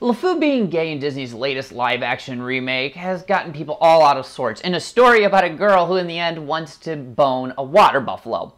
LeFou being gay in Disney's latest live action remake has gotten people all out of sorts in a story about a girl who in the end wants to bone a water buffalo.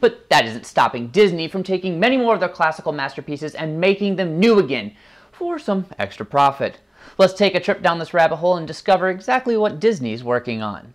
But that isn't stopping Disney from taking many more of their classical masterpieces and making them new again for some extra profit. Let's take a trip down this rabbit hole and discover exactly what Disney's working on.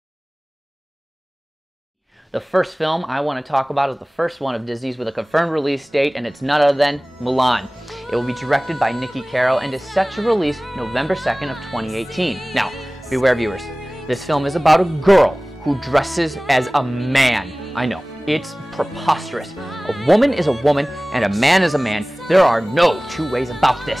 The first film I want to talk about is the first one of Disney's with a confirmed release date, and it's none other than Mulan. It will be directed by Niki Caro and is set to release November 2nd of 2018. Now, beware viewers, this film is about a girl who dresses as a man. I know, it's preposterous. A woman is a woman and a man is a man. There are no two ways about this.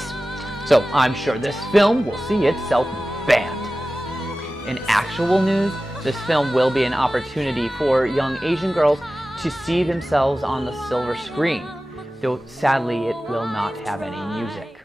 So I'm sure this film will see itself banned. In actual news, this film will be an opportunity for young Asian girls to see themselves on the silver screen, though sadly it will not have any music.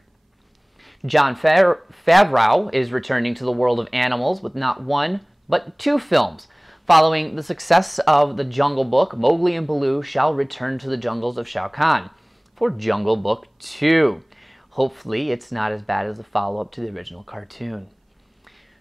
Jon Favreau is returning to the world of animals with not one, but two films. Following the success of The Jungle Book, Mowgli and Baloo shall return to the jungles of Shao Kahn for Jungle Book 2. Hopefully, it's not as bad as the follow up to the original cartoon.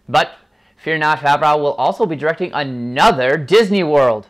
But Fear not, Favreau will also be directing another Disney World.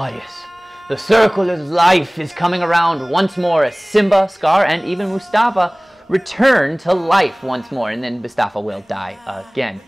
Oh yes, the circle of life is coming around once more as Simba, Scar, and even Mustafa return to life once more, and then Mustafa will die again.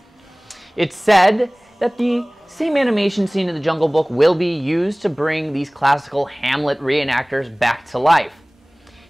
It's said that the same animation scene in the Jungle Book will be used to bring these classical Hamlet reenactors back to life.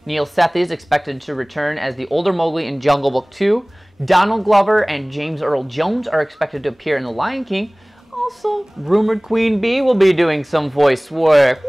Neel Sethi is expected to return as the older Mowgli in Jungle Book 2. Donald Glover and James Earl Jones are expected to appear in The Lion King. Also, rumored Queen Bey will be doing some voice work.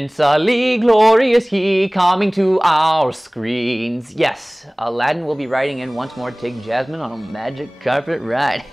Prince Ali, glorious he, coming to our screens. Yes, Aladdin will be riding in once more to take Jasmine on a magic carpet ride.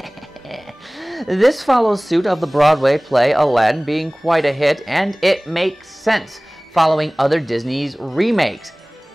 this follows suit of the Broadway play Aladdin being quite a hit, and it makes sense following other Disney's remakes.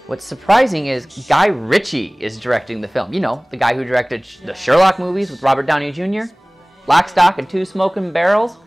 What's surprising is Guy Ritchie is directing the film. You know, the guy who directed the Sherlock movies with Robert Downey Jr., Lock, Stock, and Two Smoking Barrels,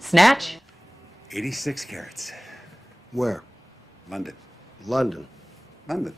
Snatch, 86 carats. Where? London. London. London.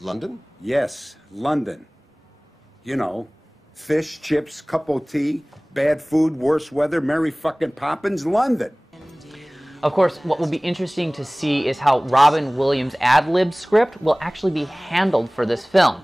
London? Yes, London. You know, fish, chips, cup of tea, bad food, worse weather, Mary fucking Poppins, London. Of course, what will be interesting to see is how Robin Williams' ad lib script will actually be handled for this film.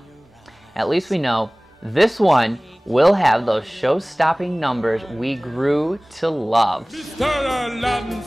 At least we know this one will have those show-stopping numbers we grew to love. Mr. Aladdin,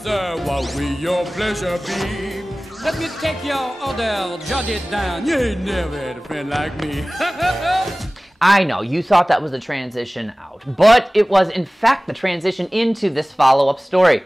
what will your pleasure be? Let me take your order, jot it down. You ain't never had a friend like me. I know, you thought that was the transition out, but it was in fact the transition into this follow-up story.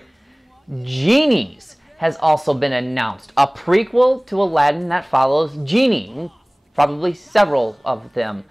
Genies has also been announced, a prequel to Aladdin that follows Genie, probably several of them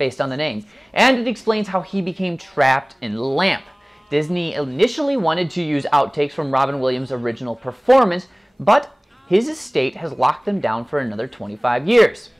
based on the name, and it explains how he became trapped in lamp. Disney initially wanted to use outtakes from Robin Williams' original performance, but his estate has locked them down for another 25 years.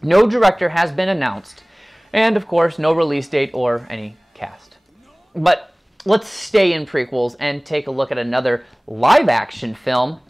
No director has been announced, and of course, no release date or any cast. But let's stay in prequels and take a look at another live action film,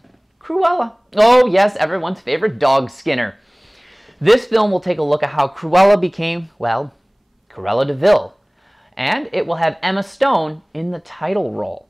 Cruella. Oh, yes, everyone's favorite dog Skinner. This film will take a look at how Cruella became, well, Cruella de Vil. And it will have Emma Stone in the title role.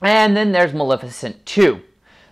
And then there's Maleficent 2.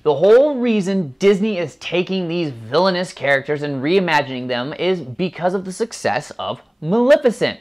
The whole reason Disney is taking these villainous characters and reimagining them is because of the success of Maleficent.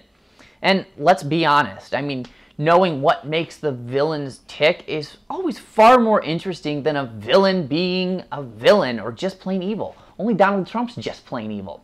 And let's be honest, I mean, knowing what makes the villains tick is always far more interesting than a villain being a villain or just plain evil. Only Donald Trump's just plain evil.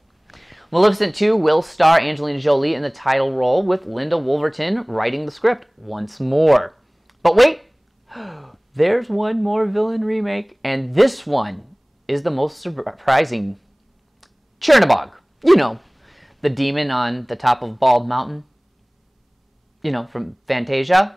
Maleficent 2 will star Angelina Jolie in the title role with Linda Woolverton writing the script once more. But wait, there's one more villain remake, and this one is the most surprising. Chernabog, you know, the demon on the top of Bald Mountain. you know, from Fantasia.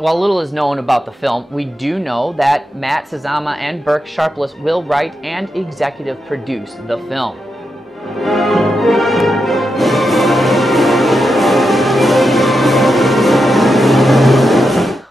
While little is known about the film, we do know that Matt Sazama and Burk Sharpless will write and executive produce the film.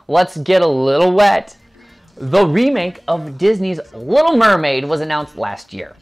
Let's get a little wet. The remake of Disney's Little Mermaid was announced last year,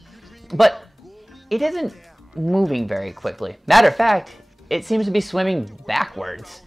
but it isn't moving very quickly. Matter of fact, it seems to be swimming backwards.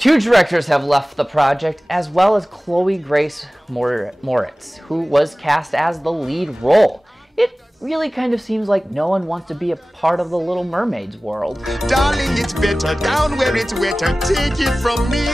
Two directors have left the project, as well as Chloe Grace Moretz, who was cast as the lead role. It really kind of seems like no one wants to be a part of the Little Mermaid's world. Darling, it's better down where it's wetter. Take it from me.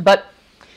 But,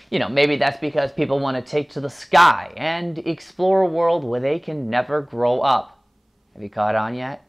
you know, maybe that's because people want to take to the sky and explore a world where they can never grow up. Have you caught on yet?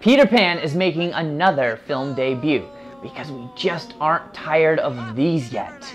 Peter Pan is making another film debut because we just aren't tired of these yet.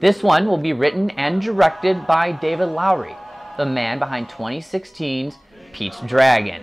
This one will be written and directed by David Lowery, the man behind 2016's Pete's Dragon.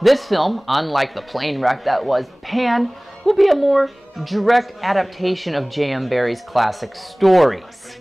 This film, unlike the plane wreck that was Pan, will be a more direct adaptation of J.M. Barrie's classic stories.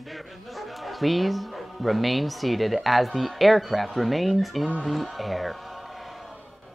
Please remain seated as the aircraft remains in the air.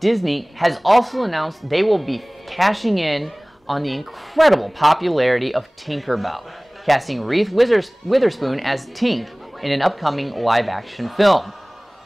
Disney has also announced they will be cashing in on the incredible popularity of Tinkerbell, casting Reese Witherspoon as Tink in an upcoming live action film.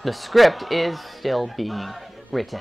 The script is still being written.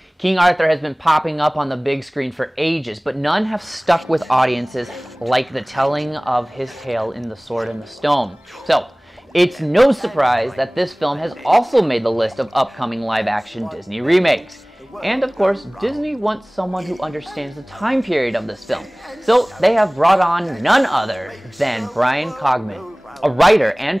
King Arthur has been popping up on the big screen for ages, but none have stuck with audiences like the telling of his tale in The Sword and the Stone. So, it's no surprise that this film has also made the list of upcoming live-action Disney remakes. And of course, Disney wants someone who understands the time period of this film. So they have brought on none other than Bryan Cogman, a writer and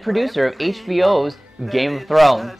producer of HBO's Game of Thrones.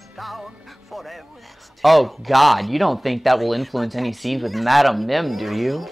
Oh god, you don't think that will influence any scenes with Madame Mim, do you?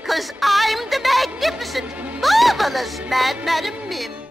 Because I'm the magnificent, marvelous Mad Madame Mim.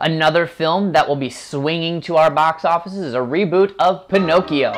Another film that will be swinging to our box offices is a reboot of Pinocchio.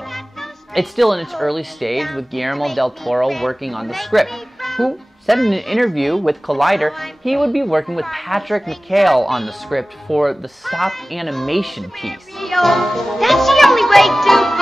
It's still in its early stage with Guillermo del Toro working on the script, who said in an interview with Collider he would be working with Patrick McHale on the script for the stop animation piece. That's the only way to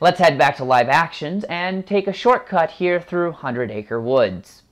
Let's head back to live actions and take a shortcut here through Hundred Acre Woods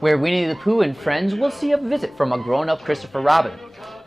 where Winnie the Pooh and friends will see a visit from a grown-up Christopher Robin.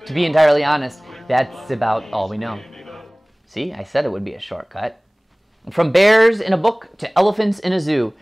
To be entirely honest, that's about all we know. See, I said it would be a shortcut. From bears in a book to elephants in a zoo,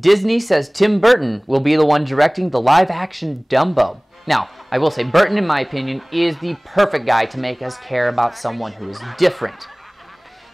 Disney says Tim Burton will be the one directing the live-action Dumbo. Now, I will say Burton, in my opinion, is the perfect guy to make us care about someone who is different.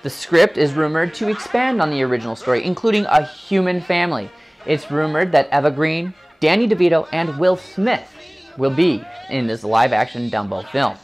The script is rumored to expand on the original story, including a human family. It's rumored that Eva Green, Danny DeVito and Will Smith will be in this live action Dumbo film.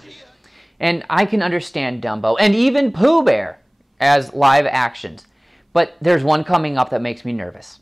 And I can understand Dumbo and even Pooh Bear as live actions. But there's one coming up that makes me nervous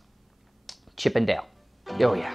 Chip and Dale. Oh, yeah.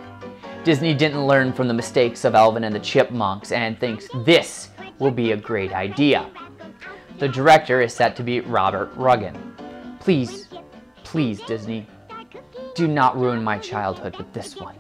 Disney didn't learn from the mistakes of Alvin and the Chipmunks and thinks this will be a great idea. The director is set to be Robert Rugan. Please, please, Disney, do not ruin my childhood with this one.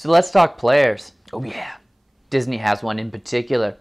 So let's talk players. Oh yeah, Disney has one in particular.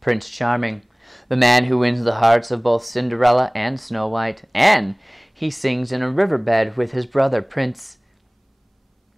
Prince Charming, the man who wins the hearts of both Cinderella and Snow White, and he sings in a riverbed with his brother Prince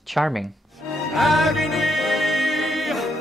Charming. Agony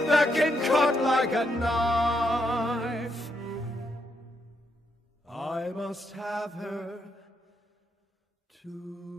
that can cut like a knife. I must have her to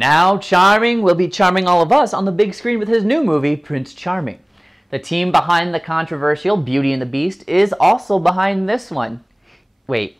Now Charming will be charming all of us on the big screen with his new movie, Prince Charming. The team behind the controversial Beauty and the Beast is also behind this one. Wait,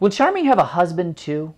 will Charming have a husband too?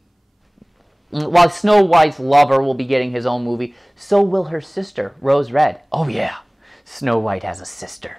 Mm, while Snow White's lover will be getting his own movie, so will her sister, Rose Red. Oh yeah, Snow White has a sister.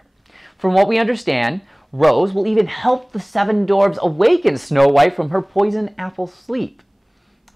From what we understand, Rose will even help the seven dwarves awaken Snow White from her poison apple sleep.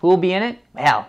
Who will be in it? Well,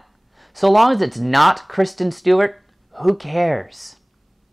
so long as it's not Kristen Stewart, who cares?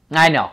I know.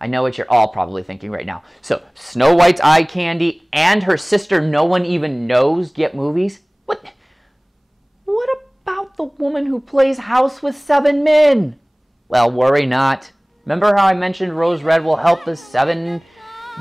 I know what you're all probably thinking right now. So, Snow White's eye candy and her sister no one even knows get movies? What? What about the woman who plays House with Seven Men? Well, worry not. Remember how I mentioned Rose Red will help the seven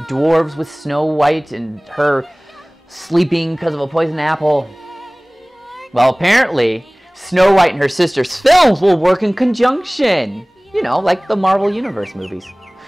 dwarves with Snow White and her sleeping because of a poison apple? Well, apparently, Snow White and her sister's films will work in conjunction. You know, like the Marvel Universe movies.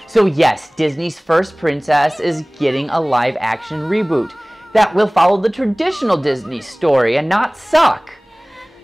So yes, Disney's first princess is getting a live action reboot that will follow the traditional Disney story and not suck.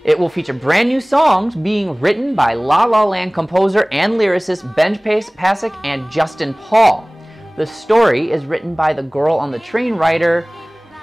It will feature brand new songs being written by La La Land composer and lyricist Ben Pasek and Justin Paul. The story is written by the Girl on the Train writer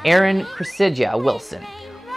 Erin Cressida Wilson.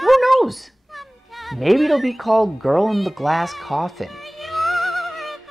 Who knows? Maybe it'll be called Girl in the Glass Coffin.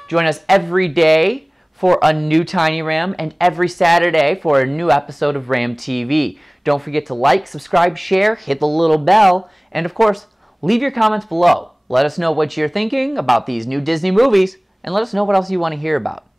Join us every day for a new Tiny RAM and every Saturday for a new episode of Ram TV. Don't forget to like, subscribe, share, hit the little bell, and of course, leave your comments below. Let us know what you're thinking about these new Disney movies, and let us know what else you want to hear about.